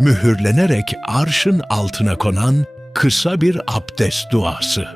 mühürlenerek arşın altına konan kısa bir abdest duası.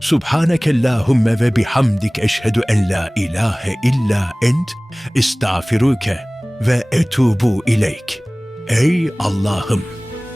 Subhanekellahümme ve bihamdik eşhedü en la ilahe illa ent estağfiruke ve etubu ileyk. Ey Allah'ım!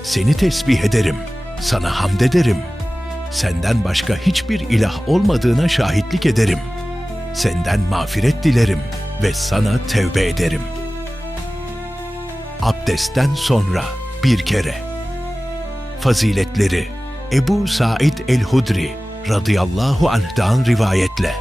Seni tesbih ederim, sana hamd ederim. Senden başka hiçbir ilah olmadığına şahitlik ederim. Senden mağfiret dilerim ve sana tevbe ederim. Abdestten sonra bir kere. Faziletleri Ebu Said el-Hudri radıyallahu anh'dan rivayetle.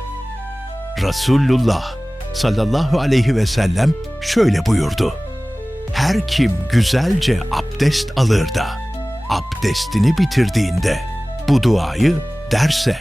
Resulullah sallallahu aleyhi ve sellem şöyle buyurdu. Her kim güzelce abdest alır da abdestini bitirdiğinde bu duayı derse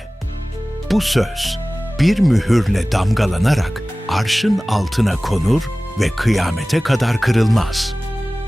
bu söz bir mühürle damgalanarak arşın altına konur ve kıyamete kadar kırılmaz.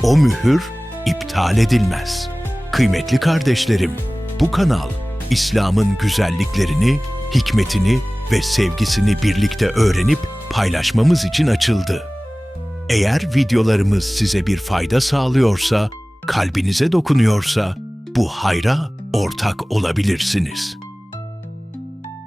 O mühür iptal edilmez. Kıymetli kardeşlerim, bu kanal İslam'ın güzelliklerini, hikmetini ve sevgisini birlikte öğrenip paylaşmamız için açıldı. Eğer videolarımız size bir fayda sağlıyorsa, kalbinize dokunuyorsa bu hayra ortak olabilirsiniz.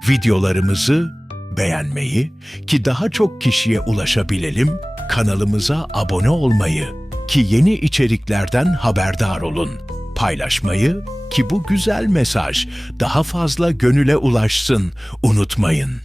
Videolarımızı beğenmeyi ki daha çok kişiye ulaşabilelim, kanalımıza abone olmayı ki yeni içeriklerden haberdar olun. Paylaşmayı ki bu güzel mesaj daha fazla gönüle ulaşsın unutmayın.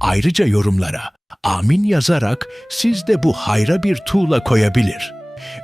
Ayrıca yorumlara amin yazarak siz de bu hayra bir tuğla koyabilir.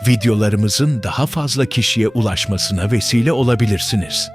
Videolarımızın daha fazla kişiye ulaşmasına vesile olabilirsiniz.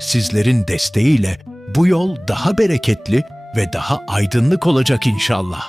Sizlerin desteğiyle bu yol daha bereketli ve daha aydınlık olacak inşallah.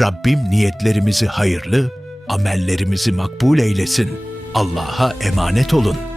Rabbim niyetlerimizi hayırlı, amellerimizi makbul eylesin. Allah'a emanet olun.